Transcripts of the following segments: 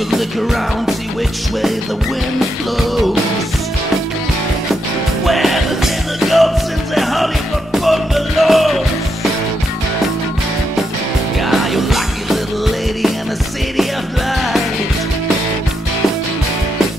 Took look around, see which way the wind blows. Where the little goats in the Hollywood bungalows. Yeah, you lucky little lady in a city of light.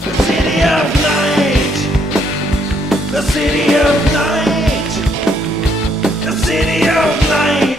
The city of light. The city of night. The city of night,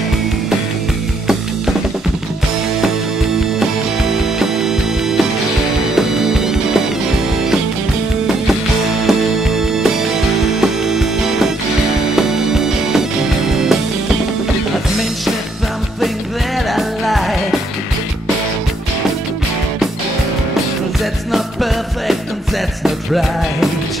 that's not perfect and that's not right.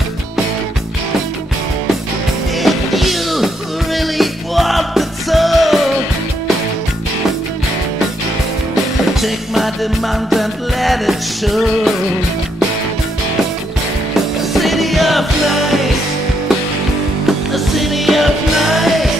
If you really want it so, take my demand and let it show. The city of night, the city of night.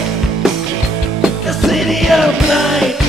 The city of night,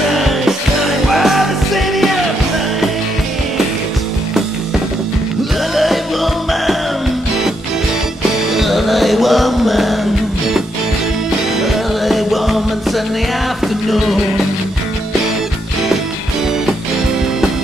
Afternoon.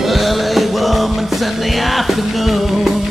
LA woman, Sunday afternoon.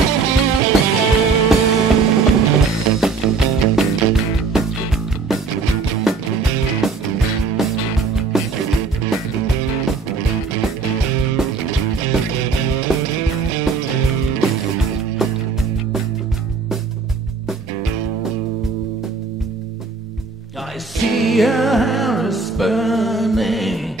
I see a house burning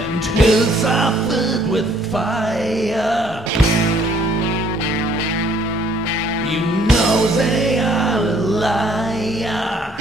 and hills are filled with fire. You know they are a liar.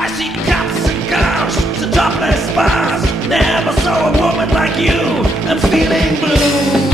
I see cops and cars and topless bars. Never saw a woman like you. I'm feeling blue.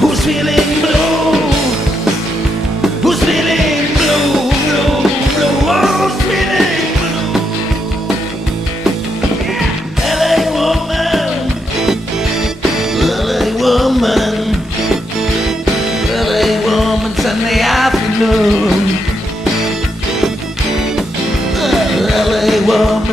Who's feeling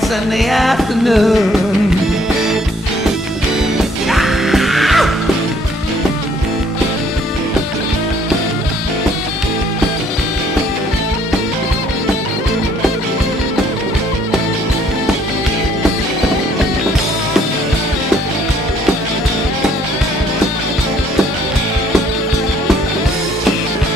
woman, Sunday afternoon.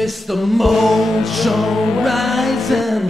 Mr. Mojo Rising.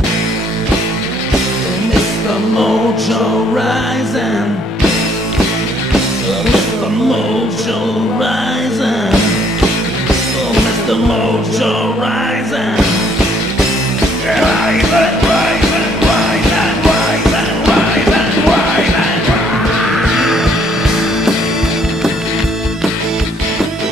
Mr. Mojo Rising.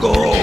Gold.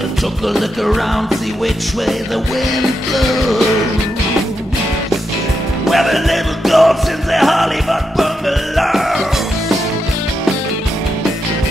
And took a look around, see which way the wind blows. Where the little gold sends their Hollywood bungalows.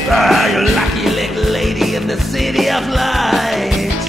Ah, you lucky little lady in the city of light.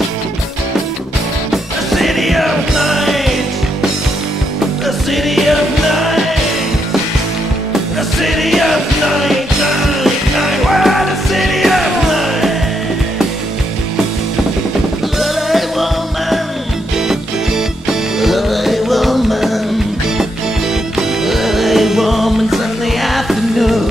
The city of night. The city of night. The city of. Night,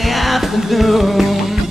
Sunday afternoon.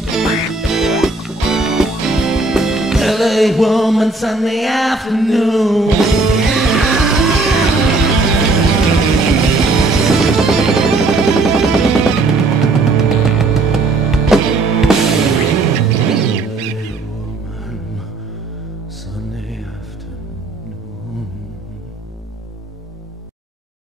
Woman Sunday afternoon.